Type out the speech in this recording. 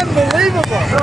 Unbelievable.